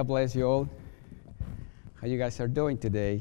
God bless you all. How you guys are doing today?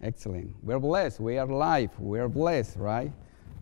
Excellent. We're blessed. We are alive. We are blessed, right?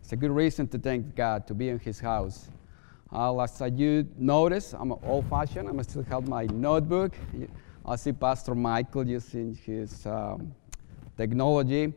It's a good reason to thank God to be in His house. Uh, as you notice, I'm old-fashioned. I still have my notebook. I see Pastor Michael using his um, technology,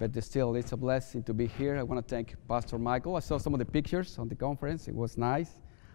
but still, it's a blessing to be here. I want to thank Pastor Michael. I saw some of the pictures on the conference. It was nice.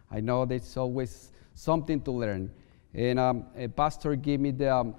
I know there's always something to learn. And um, a pastor gave me the um,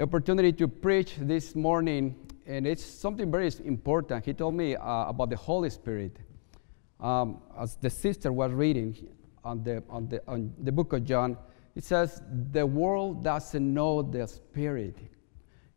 opportunity to preach this morning, and it's something very important. He told me uh, about the Holy Spirit. Um, as the sister was reading on the, on, the, on the book of John, it says, The world doesn't know the Spirit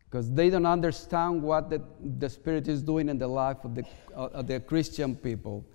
because they don't understand what the, the Spirit is doing in the life of the, uh, of the Christian people.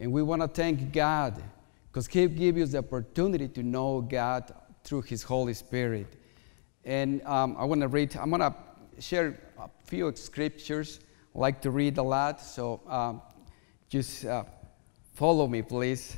And we want to thank God because He gives us the opportunity to know God through His Holy Spirit. And um, I want to read, I'm going to share a few scriptures. I like to read a lot, so um, just uh, follow me, please.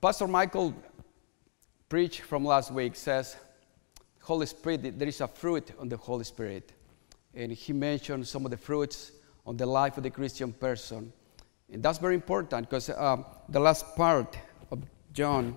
Pastor Michael preached from last week says, Holy Spirit, there is a fruit on the Holy Spirit. And he mentioned some of the fruits on the life of the Christian person. And that's very important because um, the last part of John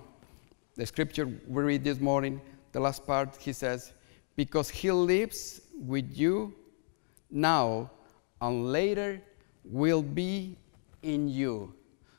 the scripture we read this morning, the last part, he says, Because he lives with you now and later will be in you.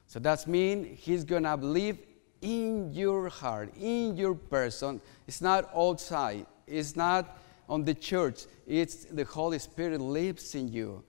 So that means he's going to live in your heart, in your person. It's not outside, it's not on the church, it's the Holy Spirit lives in you.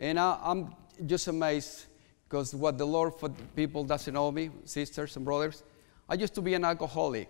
And I, am just amazed because what the Lord, for people doesn't know me, sisters and brothers, I used to be an alcoholic.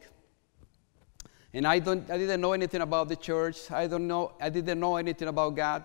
And I, don't, I didn't know anything about the church. I, don't know, I didn't know anything about God.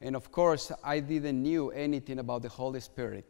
And of course, I didn't knew anything about the Holy Spirit.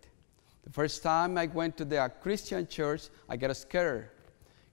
The first time I went to the Christian church, I got scared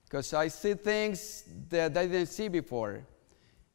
because I see things that I didn't see before.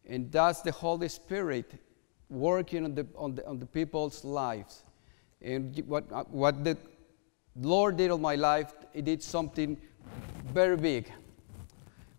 And that's the Holy Spirit working on the, on the, on the people's lives. And what, what the Lord did on my life, He did something very big.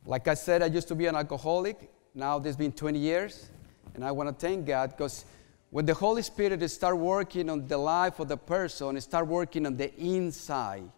Like I said, I used to be an alcoholic. Now there's been 20 years. And I want to thank God because when the Holy Spirit start working on the life of the person, start working on the inside.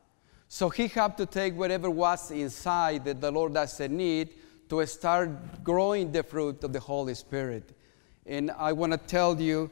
So he had to take whatever was inside that the Lord doesn't need to start growing the fruit of the Holy Spirit. And I want to tell you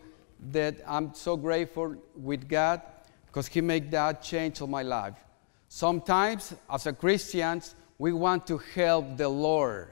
that I'm so grateful with God because He made that change in my life. Sometimes, as a Christians, we want to help the Lord.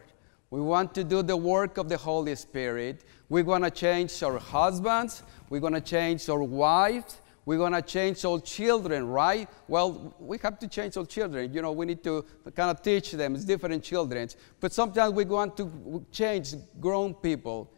We want to do the work of the Holy Spirit. We're going to change our husbands. We're going to change our wives. We're going to change our children, right? Well, we have to change our children. You know, we need to kind of teach them. It's different children. But sometimes we want to change grown people.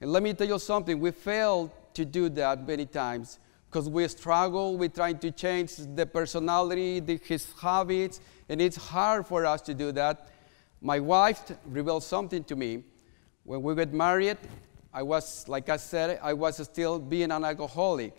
And let me tell you something. We fail to do that many times because we struggle with trying to change the personality, the, his habits, and it's hard for us to do that. My wife revealed something to me. When we got married, I was, like I said, I was still being an alcoholic.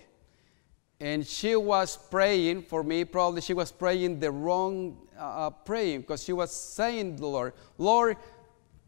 And she was praying for me. Probably she was praying the wrong uh, uh praying because she was saying the Lord, Lord,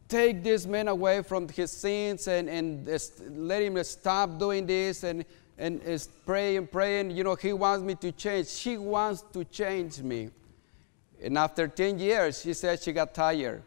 take this man away from his sins and, and let him stop doing this. And and is praying, praying. You know, he wants me to change. She wants to change me. And after 10 years, she said she got tired.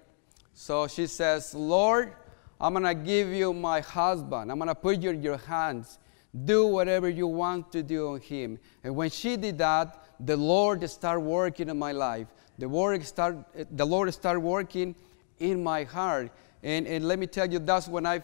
So she says, Lord, I'm going to give you my husband. I'm going to put you in your hands. Do whatever you want to do on him. And when she did that, the Lord started working in my life. The, word start, the Lord started working in my heart. And, and let me tell you, that's when I,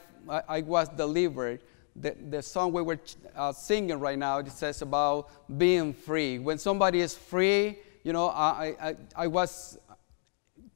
I was delivered the, the song we were uh, singing right now, it says about being free. When somebody is free, you know, I, I, I was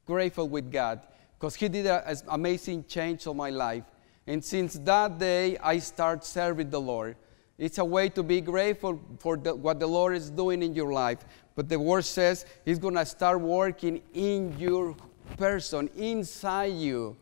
grateful with God because He did an amazing change of my life. And since that day, I start serving the Lord. It's a way to be grateful for the, what the Lord is doing in your life. But the word says He's going to start working in your person, inside you.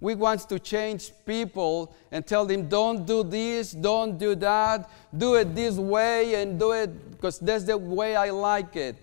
We want to change people and tell them, don't do this, don't do that, do it this way and do it because that's the way I like it.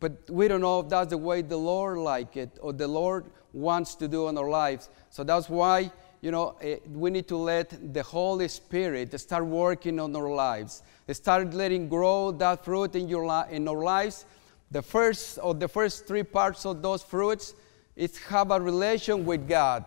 But we don't know if that's the way the Lord like it or the Lord wants to do in our lives. So that's why, you know, eh, we need to let the Holy Spirit start working on our lives. Start letting grow that fruit in, your li- in our lives. The first of the first three parts of those fruits is have a relation with God.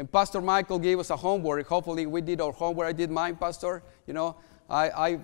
And Pastor Michael gave us a homework. Hopefully, we did our homework. I did mine, Pastor. You know, I, I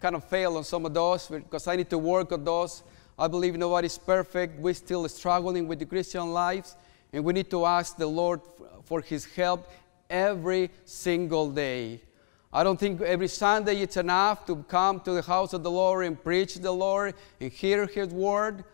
kind of failed on some of those because I need to work on those. I believe nobody's perfect. We're still struggling with the Christian lives, and we need to ask the Lord for His help every single day. I don't think every Sunday it's enough to come to the house of the Lord and preach the Lord and hear His word.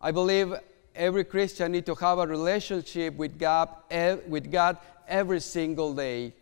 I believe every Christian need to have a relationship with God, eh, with God every single day,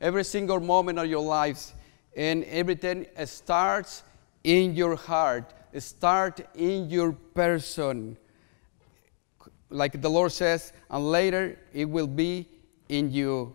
every single moment of your lives, and everything starts in your heart, start in your person. Like the Lord says, and later it will be in you.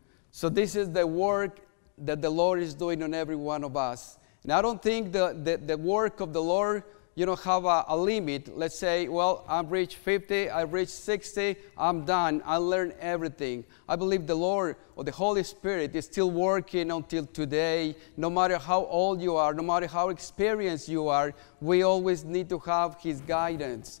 So this is the work that the Lord is doing on every one of us. And I don't think the, the, the work of the Lord, you know, have a, a, limit. Let's say, well, I've reached 50, I've reached 60, I'm done. I learned everything. I believe the Lord or the Holy Spirit is still working until today. No matter how old you are, no matter how experienced you are, we always need to have His guidance.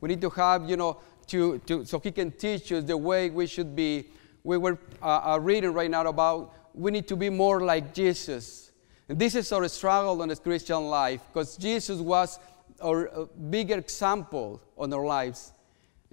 We need to have, you know, to, to, so He can teach us the way we should be. We were uh, uh, reading right now about we need to be more like Jesus. This is our struggle in the Christian life because Jesus was our uh, bigger example on our lives.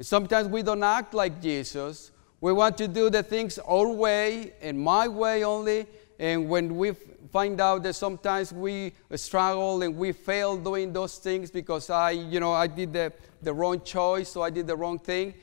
Sometimes we don't act like Jesus. We want to do the things our way and my way only. And when we find out that sometimes we struggle and we fail doing those things because I, you know, I did the, the wrong choice, so I did the wrong thing.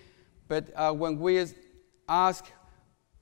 But uh, when we ask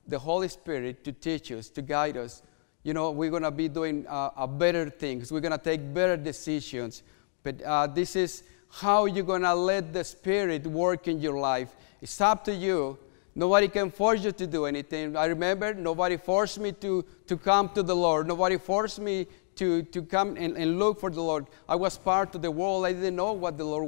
the Holy Spirit to teach us, to guide us. You know, we're going to be doing uh, better things. We're going to take better decisions. But uh, this is how you're going to let the Spirit work in your life. It's up to you. Nobody can force you to do anything. I remember nobody forced me to, to come to the Lord. Nobody forced me to, to come and, and look for the Lord. I was part of the world. I didn't know what the Lord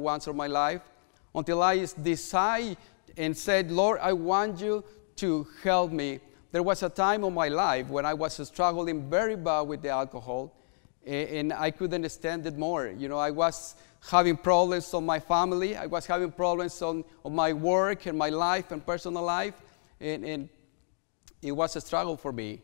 wants for my life until I decided and said, Lord, I want you to help me. There was a time in my life when I was struggling very bad with the alcohol, and I couldn't stand it more. You know, I was having problems on my family, I was having problems on, on my work and my life and personal life, and, and it was a struggle for me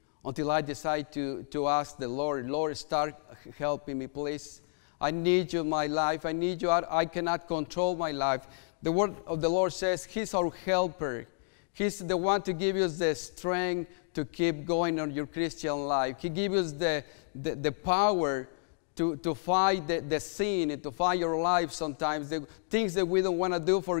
until I decided to, to ask the Lord, Lord, start helping me, please. I need you in my life. I need you. I, I cannot control my life. The word of the Lord says He's our helper. He's the one to give us the strength to keep going on your Christian life. He gives us the, the, the power to, to fight the, the sin and to fight your life sometimes. The things that we don't want to do for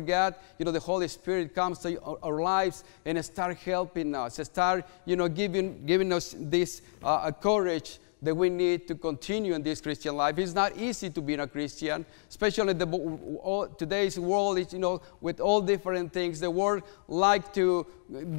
God, you know, the Holy Spirit comes to our, our lives and start helping us, start, you know, giving, giving us this uh, courage that we need to continue in this Christian life. It's not easy to be a Christian, especially the all, today's world. Is, you know, with all different things, the world like to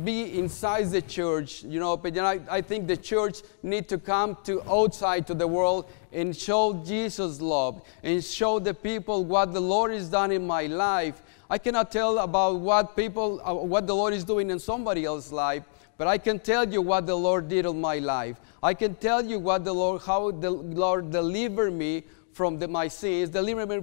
be inside the church. You know, but you know, I, I think the church need to come to outside to the world and show Jesus' love and show the people what the Lord has done in my life. I cannot tell about what people, uh, what the Lord is doing in somebody else's life, but I can tell you what the Lord did in my life. I can tell you what the Lord, how the Lord delivered me from the, my sins, delivered me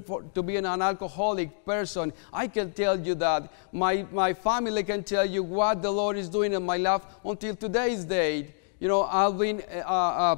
for, to be an alcoholic person. I can tell you that. My, my family can tell you what the Lord is doing in my life until today's date. You know, I've been, uh, uh,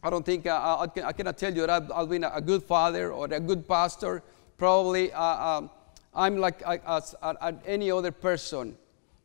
I don't think, uh, I, can, I, cannot tell you that I've been a good father or a good pastor. Probably uh, um, I'm like as any other person.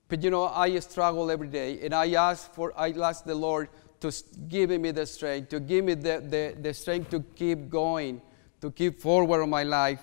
But you know, I struggle every day, and I ask for, I ask the Lord to give me the strength, to give me the, the, the strength to keep going, to keep forward in my life.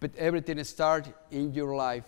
But everything starts in your life.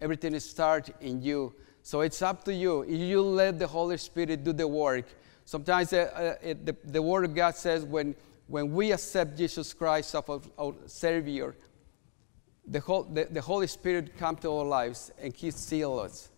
Everything starts in you. So it's up to you. You let the Holy Spirit do the work. Sometimes uh, uh, it, the, the Word of God says when, when we accept Jesus Christ as our, our Savior, the, whole, the, the Holy Spirit comes to our lives and He seals us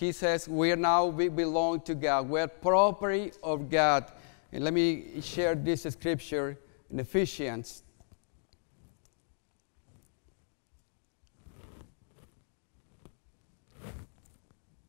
he says we are now we belong to God. We're property of God. And let me share this scripture in Ephesians.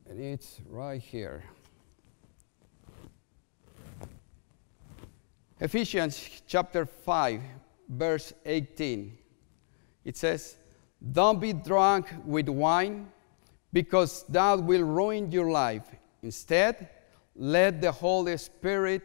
And it's right here. Ephesians chapter 5, verse 18. It says, Don't be drunk with wine, because that will ruin your life. Instead, let the Holy Spirit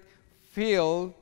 fill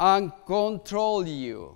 and control you.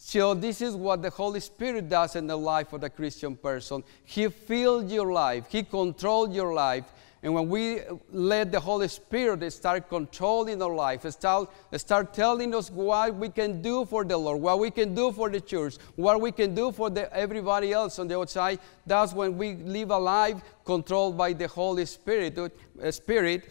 So, this is what the Holy Spirit does in the life of the Christian person. He fills your life, He controls your life, and when we let the Holy Spirit start controlling our life, start, start telling us what we can do for the Lord, what we can do for the church, what we can do for the, everybody else on the outside, that's when we live a life controlled by the Holy Spirit. Uh, Spirit.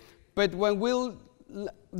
But when we we'll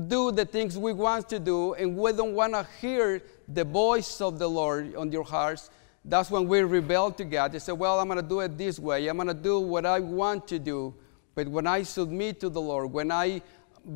do the things we want to do and we don't want to hear the voice of the Lord on your hearts, that's when we rebel to God. They say, Well, I'm going to do it this way. I'm going to do what I want to do. But when I submit to the Lord, when I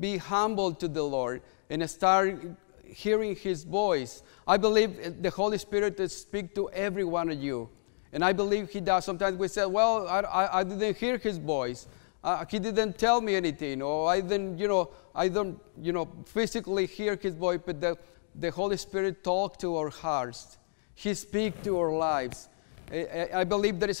be humble to the Lord and start hearing His voice, I believe the Holy Spirit will speak to every one of you. And I believe He does. Sometimes we say, well, I, I, I didn't hear His voice. Uh, he didn't tell me anything. Or I didn't, you know, I don't, you know, physically hear His voice. But the, the Holy Spirit talk to our hearts. He speak to our lives. I believe there is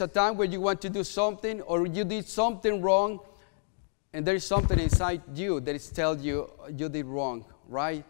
a time where you want to do something or you did something wrong, and there is something inside you that is telling you you did wrong, right?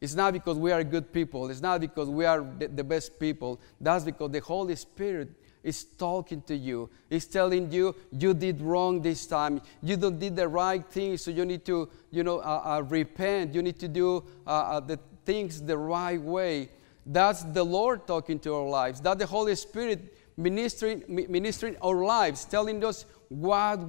It's not because we are good people. It's not because we are the, the best people. That's because the Holy Spirit is talking to you. He's telling you you did wrong this time. You don't did the right thing, so you need to, you know, uh, uh, repent. You need to do uh, uh the things the right way. That's the Lord talking to our lives. That's the Holy Spirit ministering, ministering our lives, telling us what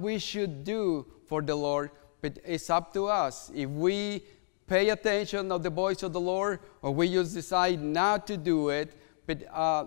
we should do for the Lord. But it's up to us. If we pay attention of the voice of the Lord, or we just decide not to do it, but uh,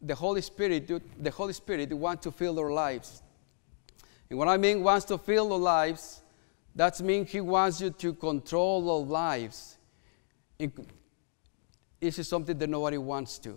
the Holy Spirit, the Holy Spirit wants to fill our lives. And what I mean wants to fill our lives, that means He wants you to control our lives. This is something that nobody wants to.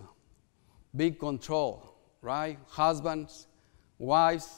Big control, right? Husbands, wives.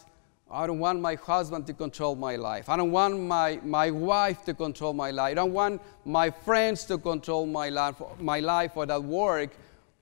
I don't want my husband to control my life. I don't want my, my wife to control my life. I don't want my friends to control my life, my life or that work.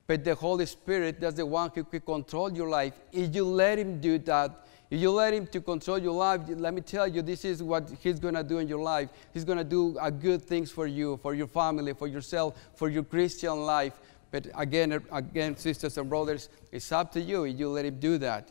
But the Holy Spirit, that's the one who can control your life. If you let Him do that, if you let Him to control your life, let me tell you, this is what He's going to do in your life. He's going to do uh, good things for you, for your family, for yourself, for your Christian life. But again, uh, again, sisters and brothers, it's up to you if you let Him do that.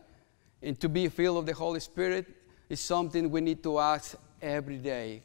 And to be filled of the Holy Spirit is something we need to ask every day.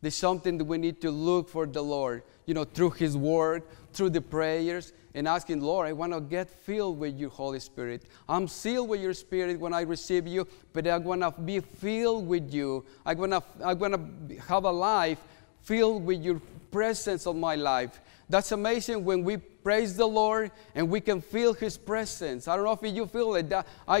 There's something that we need to look for the Lord, you know, through His Word, through the prayers, and asking, Lord, I want to get filled with your Holy Spirit. I'm sealed with your Spirit when I receive you, but I want to be filled with you. I to I want to have a life filled with your presence of my life. That's amazing when we praise the Lord and we can feel His presence. I don't know if you feel it. I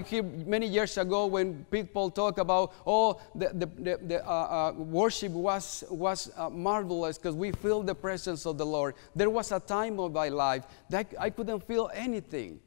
hear many years ago when people talk about, oh, the, the, the, the uh, uh, worship was, was uh, marvelous because we feel the presence of the Lord. There was a time of my life that I couldn't feel anything.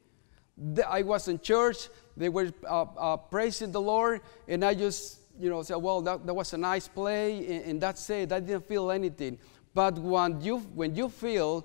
I was in church, they were uh, uh, praising the Lord, and I just, you know, said, well, that, that was a nice play, and, and that's it. I didn't feel anything. But when you, when you feel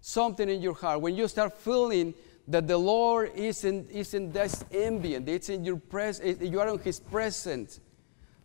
something in your heart, when you start feeling that the Lord is in, is in this ambient, it's in your presence, you are in His presence,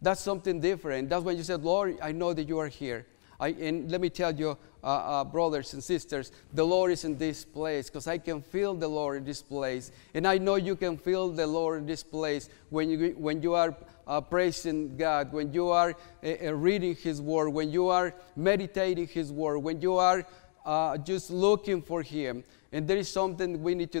that's something different. That's when you said, Lord, I know that you are here. I, and let me tell you, uh, uh, brothers and sisters, the Lord is in this place because I can feel the Lord in this place. And I know you can feel the Lord in this place when you, when you are uh, praising God, when you are uh, uh, reading His Word, when you are meditating His Word, when you are uh, just looking for Him. And there is something we need to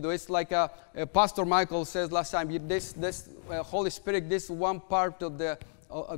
do. It's like uh, uh, Pastor Michael says last time this, this Holy Spirit, this one part of the,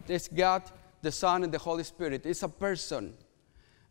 this God, the Son, and the Holy Spirit. It's a person.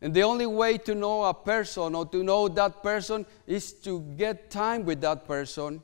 And the only way to know a person or to know that person is to get time with that person.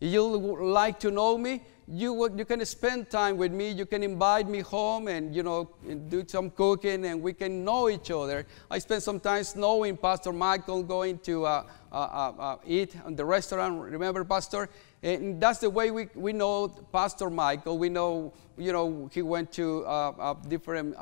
You like to know me, you, you can spend time with me. You can invite me home and, you know, do some cooking and we can know each other. I spent some time knowing Pastor Michael going to uh, uh, uh, uh, eat in the restaurant. Remember, Pastor? And that's the way we, we know Pastor Michael. We know, you know, he went to uh, uh, different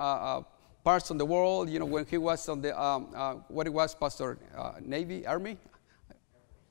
parts of the world. You know, when he was on the, um, what it was, Pastor, Navy, Army?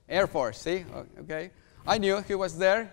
Air Force, see? Okay. I knew he was there.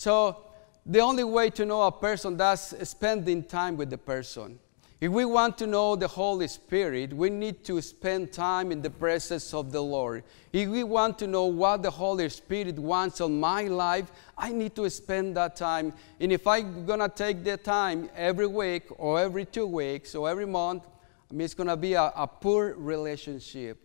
So the only way to know a person, that's spending time with the person. If we want to know the Holy Spirit, we need to spend time in the presence of the Lord. If we want to know what the Holy Spirit wants on my life, I need to spend that time. And if I'm going to take the time every week or every two weeks or every month, I mean, it's going to be a, a poor relationship.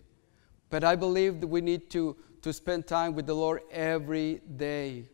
But I believe that we need to, to spend time with the Lord every day.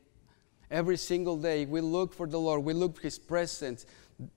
Every single day. We look for the Lord, we look for His presence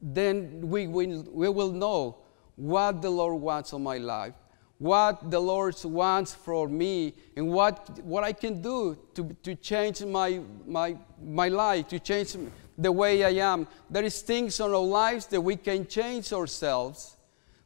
then we will, we will know what the Lord wants on my life, what the Lord wants for me, and what, what I can do to, to change my, my, my life, to change the way I am. There is things on our lives that we can change ourselves.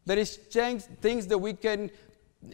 There is change, things that we can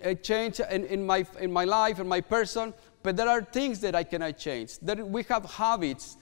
uh, change in, in, my, in my life, in my person, but there are things that I cannot change. That we have habits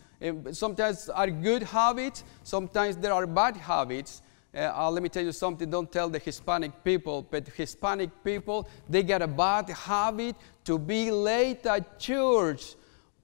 sometimes are good habits, sometimes there are bad habits. Uh, uh, let me tell you something, don't tell the Hispanic people, but Hispanic people, they get a bad habit to be late at church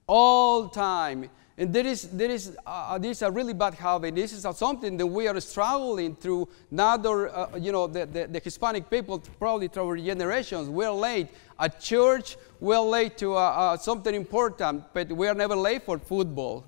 all time. And there is, there is, uh, uh this is a really bad habit. This is something that we are struggling through. Not uh, you know, the, the, the, Hispanic people, probably through generations. We're late at church. We're late to uh, uh, something important, but we are never late for football.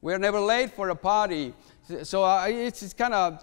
We're never late for a party. So uh, it's, it's kind of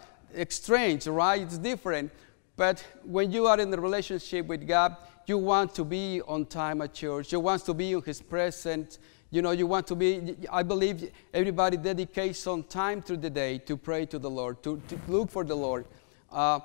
strange, right? It's different. But when you are in the relationship with God, you want to be on time at church. You want to be in His presence. You know, you want to be, I believe everybody dedicates some time through the day to pray to the Lord, to, to look for the Lord. Uh,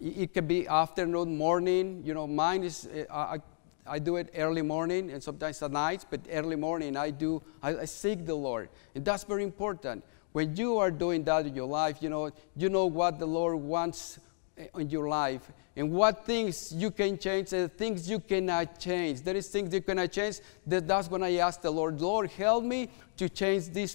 it can be afternoon, morning. You know, mine is, uh, I, I do it early morning and sometimes at night, but early morning I do, I, I, seek the Lord. And that's very important. When you are doing that in your life, you know, you know what the Lord wants eh, in your life and what things you can change and things you cannot change. There is things you cannot change. That, that's when I ask the Lord, Lord, help me to change this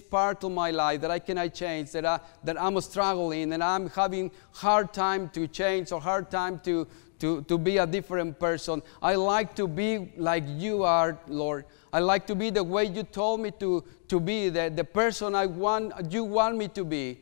part of my life that I cannot change, that, I, that I'm struggling and I'm having hard time to change or hard time to, to, to be a different person. I like to be like you are, Lord. I like to be the way you told me to, to be, the, the person I want, you want me to be.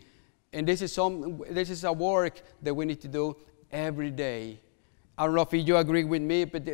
And this is, some, this is a work that we need to do every day. I don't know if you agree with me, but uh,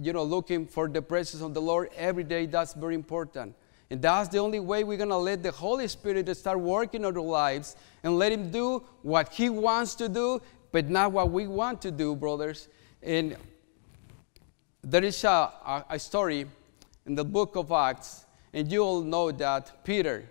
you know, looking for the presence of the Lord every day, that's very important. And that's the only way we're going to let the Holy Spirit start working in our lives and let Him do what He wants to do but not what we want to do, brothers. And there is a, a, a story in the book of Acts, and you all know that Peter,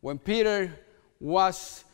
when Peter was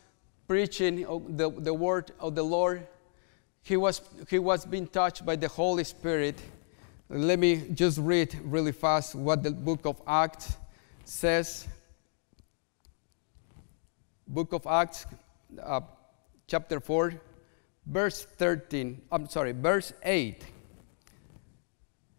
preaching the, the word of the Lord, he was, he was being touched by the Holy Spirit. Let me just read really fast what the book of Acts says. Book of Acts, uh, chapter 4, verse 13, I'm sorry, verse 8.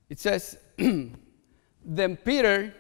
It says, Then Peter,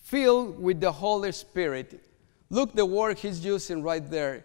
filled with the Holy Spirit, look the word he's using right there,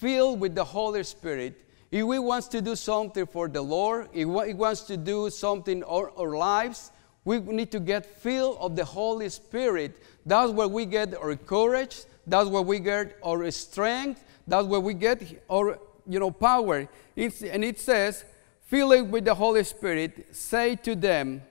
filled with the Holy Spirit. If we wants to do something for the Lord, if he wants to do something in our, our lives, we need to get filled of the Holy Spirit. That's where we get our courage. That's where we get our strength. That's where we get our you know, power. It's, and it says, filling with the Holy Spirit, say to them,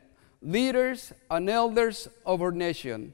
leaders and elders of our nation,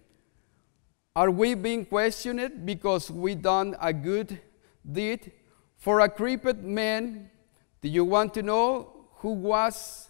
are we being questioned because we done a good deed? For a crippled man, do you want to know who was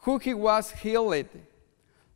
who he was healed?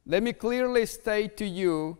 Let me clearly state to you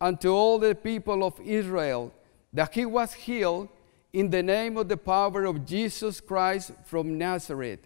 and to all the people of Israel that he was healed in the name of the power of Jesus Christ from Nazareth,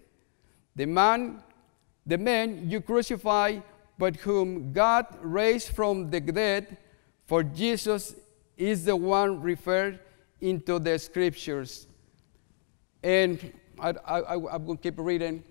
the man, the man you crucified, but whom God raised from the dead, for Jesus is the one referred into the scriptures. And I, am going to keep reading,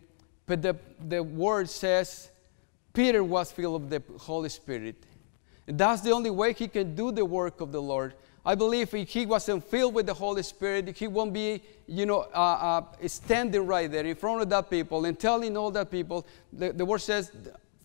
but the, the word says Peter was filled of the Holy Spirit. And that's the only way he can do the work of the Lord. I believe if he wasn't filled with the Holy Spirit, he won't be, you know, uh, uh, standing right there in front of that people and telling all that people. The, the word says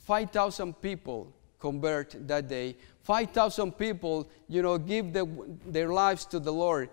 5,000 people convert that day. 5,000 people, you know, give the, their lives to the Lord.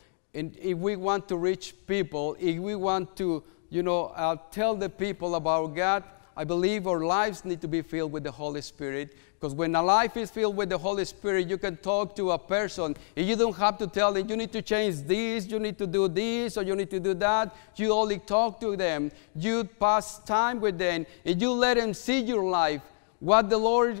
And if we want to reach people, if we want to, you know, uh, tell the people about God, I believe our lives need to be filled with the Holy Spirit. Because when a life is filled with the Holy Spirit, you can talk to a person. And you don't have to tell them, you need to change this, you need to do this, or you need to do that. You only talk to them. You pass time with them, and you let them see your life, what the Lord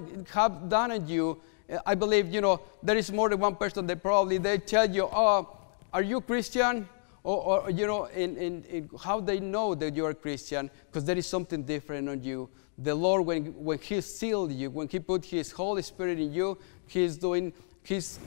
have done in you. I believe, you know, there is more than one person that probably they tell you, oh, are you Christian? or, or you know, in, in, in, how they know that you are Christian, because there is something different on you. The Lord, when, when He sealed you, when He put His Holy Spirit in you, He's doing, He's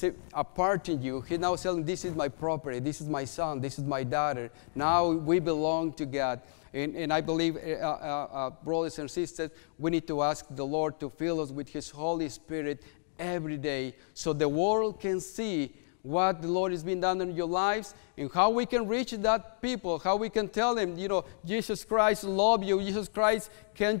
a part in you. He's now saying, This is my property, this is my son, this is my daughter. Now we belong to God. And, and I believe, uh, uh, uh, brothers and sisters, we need to ask the Lord to fill us with His Holy Spirit every day so the world can see what the Lord has been done in your lives and how we can reach that people, how we can tell them, you know, Jesus Christ love you, Jesus Christ can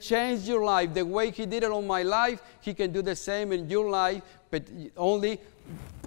change your life. The way He did it on my life, He can do the same in your life, but only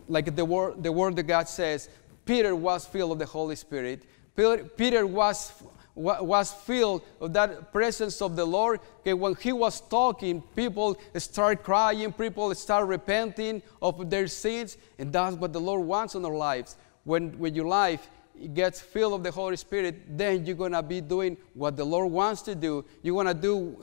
like the word, the word that God says, Peter was filled of the Holy Spirit. Peter, Peter was was filled of that presence of the Lord. Okay, when he was talking, people start crying, people start repenting of their sins, and that's what the Lord wants in our lives. When, when your life gets filled of the Holy Spirit, then you're gonna be doing what the Lord wants to do. You're gonna do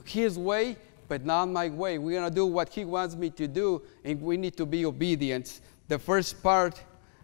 His way, but not my way. We're gonna do what He wants me to do, and we need to be obedient. The first part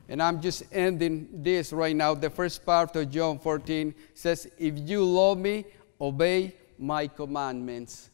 and I'm just ending this right now. The first part of John 14 says, If you love me, obey my commandments.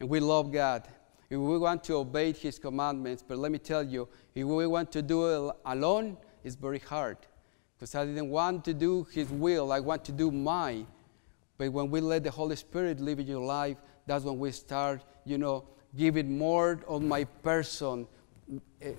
And we love God. If we want to obey his commandments, but let me tell you, if we want to do it alone, it's very hard. Because I didn't want to do his will, I want to do mine. But when we let the Holy Spirit live in your life, that's when we start, you know, giving more of my person eh,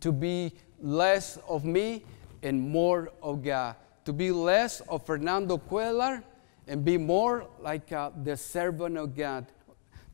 to be less of me and more of God. To be less of Fernando Cuellar and be more like uh, the servant of God.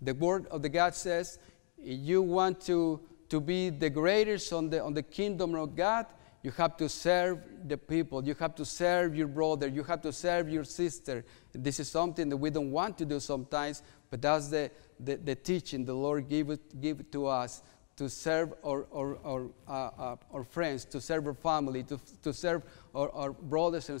The word of the God says, you want to, to be the greatest on the, on the kingdom of God, you have to serve the people. You have to serve your brother. You have to serve your sister. This is something that we don't want to do sometimes, but that's the, the, the teaching the Lord gave, it to us to serve our, our, our, uh, uh, our friends, to serve our family, to, to serve our, our brothers and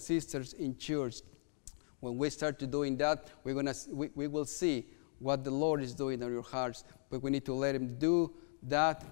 sisters in church. When we start to doing that, we're gonna, we, we will see what the Lord is doing in your hearts, but we need to let Him do that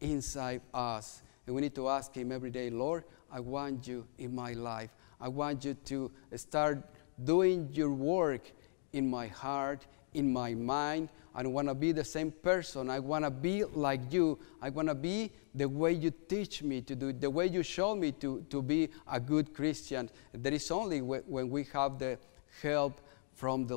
inside us. And we need to ask Him every day, Lord, I want you in my life. I want you to start doing your work in my heart, in my mind. I want to be the same person. I want to be like you. I want to be the way you teach me to do, the way you show me to, to be a good Christian. That is only when we have the help from the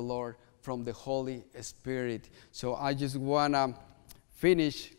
Lord, from the Holy Spirit. So I just want to finish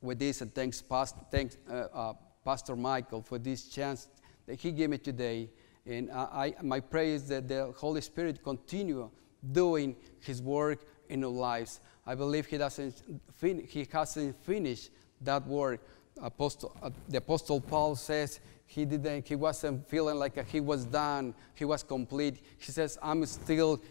with this and thanks, Past, thanks uh, uh, Pastor Michael for this chance that he gave me today. And I, my prayer is that the Holy Spirit continue doing his work in our lives. I believe he, doesn't he hasn't finished that work. Apostle, uh, the Apostle Paul says he didn't, he wasn't feeling like he was done, he was complete. He says, I'm still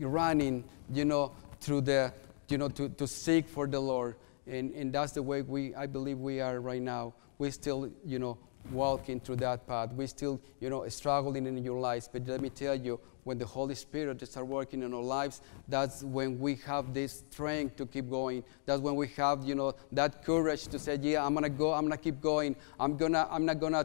running, you know, through the, you know, to, to seek for the Lord. And, and that's the way we, I believe we are right now. We still, you know, walking through that path. We still, you know, struggling in your lives. But let me tell you, when the Holy Spirit starts working in our lives, that's when we have this strength to keep going. That's when we have, you know, that courage to say, yeah, I'm gonna go, I'm gonna keep going. I'm gonna, I'm not gonna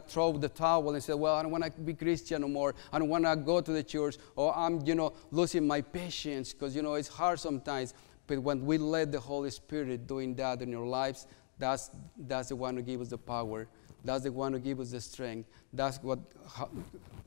throw the towel and say, well, I don't wanna be Christian no more. I don't wanna go to the church, or I'm, you know, losing my patience because you know it's hard sometimes. But when we let the Holy Spirit doing that in our lives, that's that's the one who gives us the power. That's the one who gives us the strength. That's what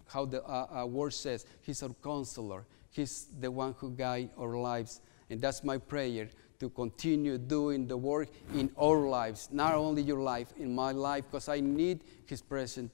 how the uh, uh, word says. He's our counselor. He's the one who guides our lives. And that's my prayer to continue doing the work in our lives, not only your life, in my life, because I need His presence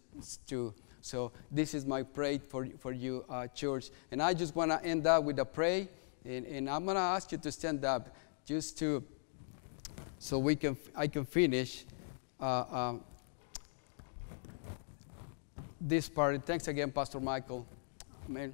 too. So this is my prayer for, for you, uh, church. And I just want to end up with a prayer, and, and I'm going to ask you to stand up just to, so we can, I can finish uh, um, this part. Thanks again, Pastor Michael. Amen.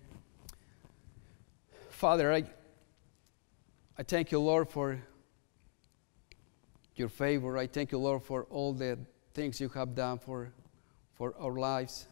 Father, I, I thank you, Lord, for your favor. I thank you, Lord, for all the things you have done for, for our lives.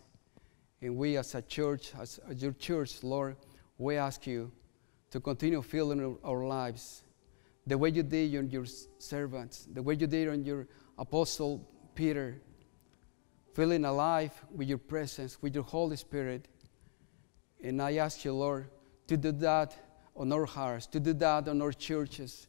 And we as a church, as, as your church, Lord, we ask you to continue filling our lives the way you did on your servants, the way you did on your apostle Peter, filling alive with your presence, with your Holy Spirit. And I ask you, Lord, to do that on our hearts, to do that on our churches,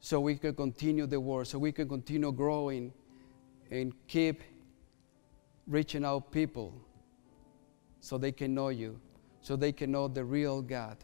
so we can continue the work, so we can continue growing and keep reaching out people so they can know you, so they can know the real God.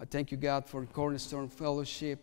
I thank you, God, for Cornerstone Fellowship.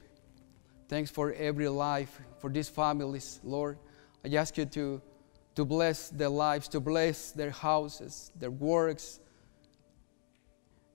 Thanks for every life, for these families, Lord. I ask you to, to bless their lives, to bless their houses, their works,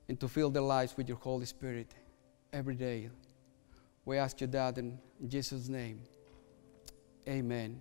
and to fill their lives with your Holy Spirit every day. We ask you that in Jesus' name. Amen.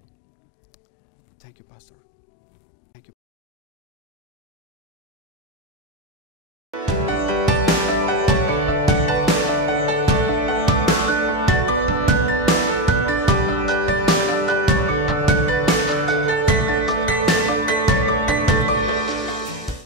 Thank you, Pastor.